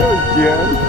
Deus.